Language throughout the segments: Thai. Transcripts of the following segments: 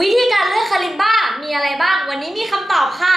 วิธีการเลือกคาลิมบ้ามีอะไรบ้าง วันนี้มีคำตอบค่ะ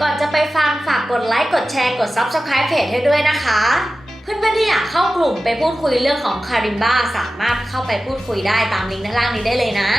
ก่อนจะไปฟังฝากกดไลค์กดแชร์กด Subscribe เพจให้ด้วยนะคะ เพื่อนๆที่อยากเข้ากลุ่มไปพูดคุยเรื่องของคาริมบ้าสามารถเข้าไปพูดคุยได้ตามลิงก์ด้านล่างนี้ได้เลยนะ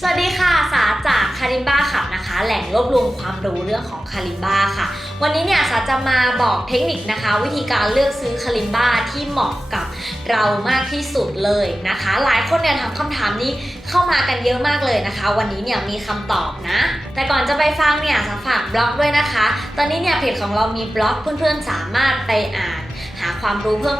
สวัสดีค่ะ สาจากคาริมบ้าขับนะคะ แหล่งรวบรวมความรู้เรื่องของคาริมบ้าค่ะ วันนี้เนี่ยสาจะมาบอกเทคนิคนะคะ วิธีการเลือกซื้อคาริมบ้าที่เหมาะกับเรามากที่สุดเลยนะคะ หลายคนเนี่ยถามคำถามนี้เข้ามากันเยอะมากเลยนะคะ วันนี้เนี่ยมีคำตอบนะ แต่ก่อนจะไปฟังเนี่ยสาฝากบล็อกด้วยนะคะ ตอนนี้เนี่ยเพจของเรามีบล็อกเพื่อนๆสามารถไปอ่าน หาความรู้เพิ่ม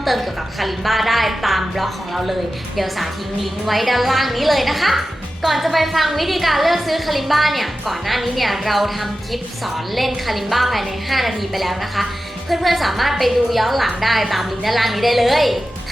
เติมเกี่ยวกับคาริมบ้าได้ตามบล็อกของเราเลย เดี๋ยวสาทิ้งลิงก์ไว้ด้านล่างนี้เลยนะคะ ก่อนจะไปฟังวิธีการเลือกซื้อคาลิมบ้าเนี่ย ก่อนหน้านี้เนี่ยเราทำคลิปสอนเล่นคาลิมบ้าภายใน 5 นาทีไปแล้วนะคะ เพื่อนๆสามารถไปดูย้อนหลังได้ตามลิงก์ด้านล่างนี้ได้เลย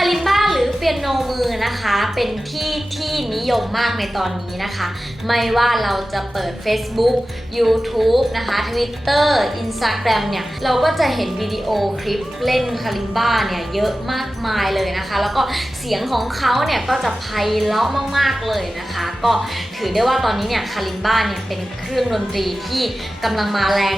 าลิมบ้าหรือเปียโนมือนะคะ เป็นที่ที่นิยมมากในตอนนี้นะคะ ไม่ว่าเราจะเปิด Facebook YouTube นะคะ Twitter Instagram เนี่ย เราก็จะเห็นวิดีโอคลิปเล่นคาลิมบ้าเนี่ย เยอะมากมายเลยนะคะ แล้วก็เสียงของเขาเนี่ย ก็จะไพเราะมาก ๆ เลยนะคะ ก็ถือได้ว่าตอนนี้เนี่ยคาลิมบ้าเนี่ย เป็นเครื่องดนตรีที่กำลังมาแรง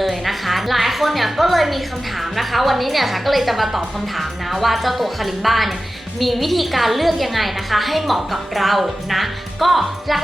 เลยนะคะ หลายคนเนี่ยก็เลยมีคำถามนะคะ วันนี้เนี่ยฉันก็เลยจะมาตอบคำถามนะว่าเจ้าตัวคาลิมบ้าเนี่ย มีวิธีการเลือกยังไงนะคะ ให้เหมาะกับเรานะ ก็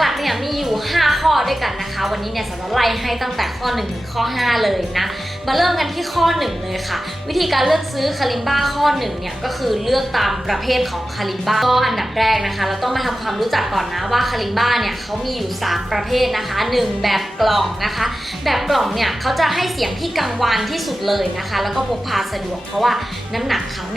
หลักๆเนี่ยมีอยู่ 5 ข้อด้วยกันนะคะ วันนี้เนี่ยสำหรับไล่ให้ตั้งแต่ข้อ1ถึงข้อ 5 เลยนะ มาเริ่มกันที่ข้อ1เลยค่ะ วิธีการเลือกซื้อคาลิมบ้าข้อ1เนี่ยก็คือเลือกตามประเภทของคาลิมบ้าก็อันดับแรกนะคะ เราต้องมาทำความรู้จักก่อนนะว่าคาลิมบ้าเนี่ยเขามีอยู่ 3 ประเภทนะคะ 1 แบบกล่องนะคะ แบบกล่องเนี่ยเขาจะให้เสียงที่กังวานที่สุดเลยนะคะ แล้วก็พกพาสะดวกเพราะว่าน้ำหนักเขาเ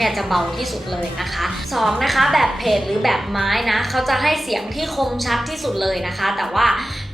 นี่ยจะเบาที่สุดเลยนะคะสองนะคะ แบบเพจหรือแบบไม้นะเขาจะให้เสียงที่คมชัดที่สุดเลยนะคะ แต่ว่า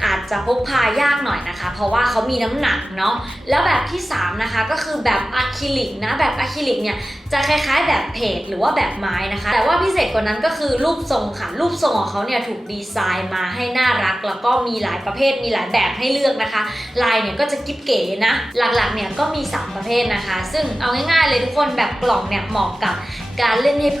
อาจจะพกพายากหน่อยนะคะ เพราะว่าเขามีน้ำหนักเนาะแล้วแบบที่สามนะคะก็คือแบบอะคริลิกนะแบบอะคริลิกเนี่ยจะคล้ายๆแบบเพจหรือว่าแบบไม้นะคะ แต่ว่าพิเศษกว่านั้นก็คือรูปทรงค่ะ รูปทรงของเขาเนี่ยถูกดีไซน์มาให้น่ารัก แล้วก็มีหลายประเภทมีหลายแบบให้เลือกนะคะ ลายเนี่ยก็จะกิ๊บเก๋นะ หลักๆเนี่ยก็มี 3 ประเภทนะคะ ซึ่งเอาง่ายๆเลยทุกคนแบบกล่องเนี่ยเหมาะกับ การเล่นให้เ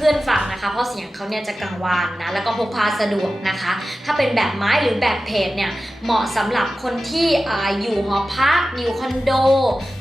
พื่อนฟังนะคะ เพราะเสียงเขาเนี่ยจะกังวานนะแล้วก็พกพาสะดวกนะคะ ถ้าเป็นแบบไม้หรือแบบเพจเนี่ยเหมาะสำหรับคนที่ออยู่หอพักอยู่คอนโด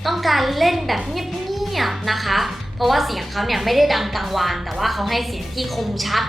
ต้องการเล่นแบบเงียบๆนะคะ เพราะว่าเสียงเขาเนี่ยไม่ได้ดังกังวาน แต่ว่าเขาให้เสียงที่คมชัด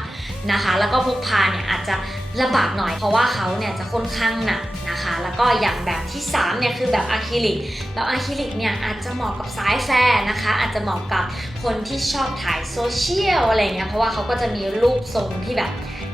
นะคะ แล้วก็พกพาเนี่ยอาจจะลำบากหน่อย เพราะว่าเขาเนี่ยจะค่อนข้างหนักนะคะ แล้วก็อย่างแบบที่3เนี่ยคือแบบอะคริลิกแบบอะคริลิกเนี่ยอาจจะเหมาะกับสายแฟร์นะคะ อาจจะเหมาะกับคนที่ชอบถ่ายโซเชียลอะไรเงี้ยเพราะว่าเขาก็จะมีรูปทรงที่แบบ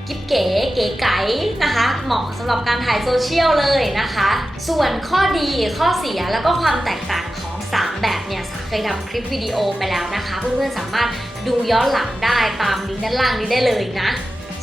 กิ๊บเก๋เก๋ไก๋นะคะ เหมาะสำหรับการถ่ายโซเชียลเลยนะคะ ส่วนข้อดีข้อเสียแล้วก็ความแตกต่างของ 3 แบบเนี่ยสา ยทำคลิปวิดีโอไปแล้วนะคะ เพื่อนๆสามารถดูย้อนหลังได้ตามลิงก์ด้านล่างนี้ได้เลยนะ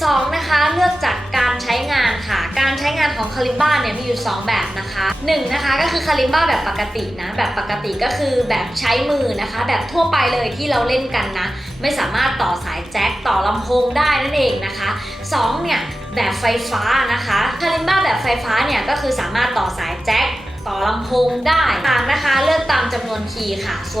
2 นะคะเลือกจากการใช้งานค่ะ การใช้งานของคาลิมบ้าเนี่ยมีอยู่ 2 แบบนะคะ 1 นะคะก็คือคาลิมบ้าแบบปกตินะ แบบปกติก็คือแบบใช้มือนะคะ แบบทั่วไปเลยที่เราเล่นกันนะ ไม่สามารถต่อสายแจ็คต่อลำโพงได้นั่นเองนะคะ 2 เนี่ยแบบไฟฟ้านะคะคาลิมบ้าแบบไฟฟ้าเนี่ยก็คือสามารถต่อสายแจ็ค ต่อลำโพงได้ต่างนะคะเลือกตามจำนวนคีย์ค่ะ ส่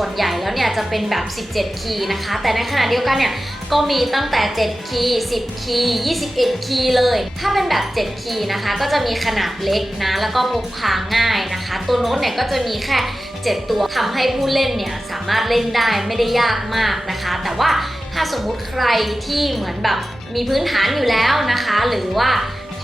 วนใหญ่แล้วเนี่ยจะเป็นแบบ 17 คีย์นะคะ แต่ในขณะเดียวกันเนี่ยก็มีตั้งแต่ 7 คีย์ 10 คีย์ 21 คีย์เลย ถ้าเป็นแบบ 7 คีย์นะคะ ก็จะมีขนาดเล็กนะ แล้วก็พกพาง่ายนะคะ ตัวโน้ตเนี่ยก็จะมีแค่ 7 ตัวทำให้ผู้เล่นเนี่ยสามารถเล่นได้ไม่ได้ยากมากนะคะ แต่ว่าถ้าสมมุติใครที่เหมือนแบบมีพื้นฐานอยู่แล้วนะคะ หรือว่า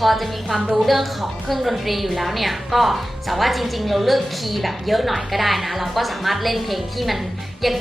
อจะมีความรู้เรื่องของเครื่องดนตรีอยู่แล้วเนี่ย ก็สามารถจริง ๆ เราเลือกคีย์แบบเยอะหน่อยก็ได้นะ เราก็สามารถเล่นเพลงที่มัน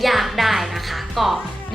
ยากๆได้นะคะ ก็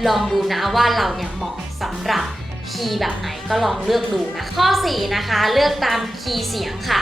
ลองดูนะว่าเราเนี่ยเหมาะสำหรับคีย์แบบไหนก็ลองเลือกดูนะข้อ 4 นะคะ เลือกตามคีย์เสียงค่ะ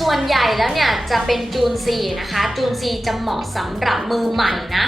ส่วนใหญ่แล้วเนี่ยจะเป็นจูน C นะคะ จูน C จะเหมาะสำหรับมือใหม่นะ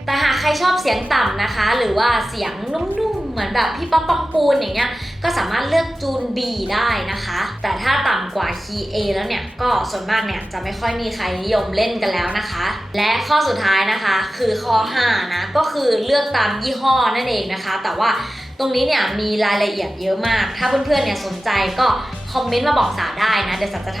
แต่หากใครชอบเสียงต่ำนะคะ หรือว่าเสียงนุ่ม เหมือนแบบพี่ป๊อปปองปูนอย่างเงี้ยก็สามารถเลือกจูน B ได้นะคะ แต่ถ้าต่ำกว่าคีย์ A แล้วเนี่ย ก็ส่วนมากเนี่ยจะไม่ค่อยมีใครนิยมเล่นกันแล้วนะคะ และข้อสุดท้ายนะคะ คือข้อ 5 นะ ก็คือเลือกตามยี่ห้อนั่นเองนะคะ แต่ว่าตรงนี้เนี่ยมีรายละเอียดเยอะมาก ถ้าเพื่อนๆเนี่ยสนใจก็คอมเมนต์มาบอกสาได้นะ เดี๋ยวสาจะท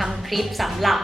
ำคลิปสำหรับ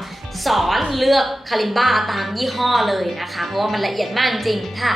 สอนเลือกคาลิมบ้าตามยี่ห้อเลยนะคะ เพราะว่ามันละเอียดมากจริง ถ้า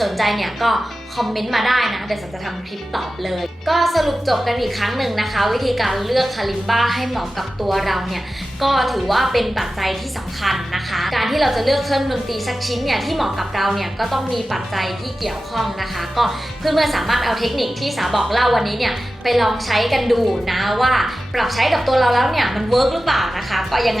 สนใจเนี่ยก็ อมเมนต์มาได้นะ เดี๋ยวสันจะทำคลิปตอบเลย ก็สรุปจบกันอีกครั้งหนึ่งนะคะ วิธีการเลือกคาลิมบ้าให้เหมาะกับตัวเราเนี่ย ก็ถือว่าเป็นปัจจัยที่สำคัญนะคะ การที่เราจะเลือกเครื่องดนตรีสักชิ้นเนี่ยที่เหมาะกับเราเนี่ยก็ต้องมีปัจจัยที่เกี่ยวข้องนะคะ ก็เพื่อนๆสามารถเอาเทคนิคที่สาบอกเล่าวันนี้เนี่ยไปลองใช้กันดูนะว่าปรับใช้กับตัวเราแล้วเนี่ยมันเวิร์กหรือเปล่านะคะ ก็ยังไ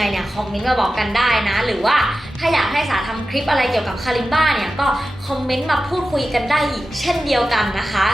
งเนี่ยคอมเมนต์มาบอกกันได้นะ หรือว่า ถ้าอยากให้สาทำคลิปอะไรเกี่ยวกับคาลิมบ้าเนี่ยก็คอมเมนต์มาพูดคุยกันได้อีกเช่นเดียวกันนะคะ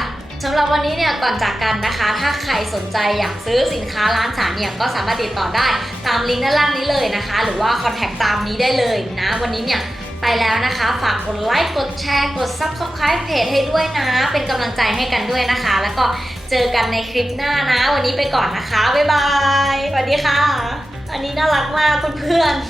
สำหรับวันนี้เนี่ยก่อนจากกันนะคะ ถ้าใครสนใจอยากซื้อสินค้าร้านสารเนี่ยก็สามารถติดต่อได้ตามลิงก์ด้านล่างนี้เลยนะคะ หรือว่าคอนแทคตามนี้ได้เลยนะ วันนี้เนี่ยไปแล้วนะคะ ฝากกดไลค์กดแชร์กด Subscribe เพจให้ด้วยนะ เป็นกำลังใจให้กันด้วยนะคะ แล้วก็เจอกันในคลิปหน้านะ วันนี้ไปก่อนนะคะ บ๊ายบายสวัสดีค่ะ อันนี้น่ารักมากเพื่อนๆ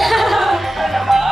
I am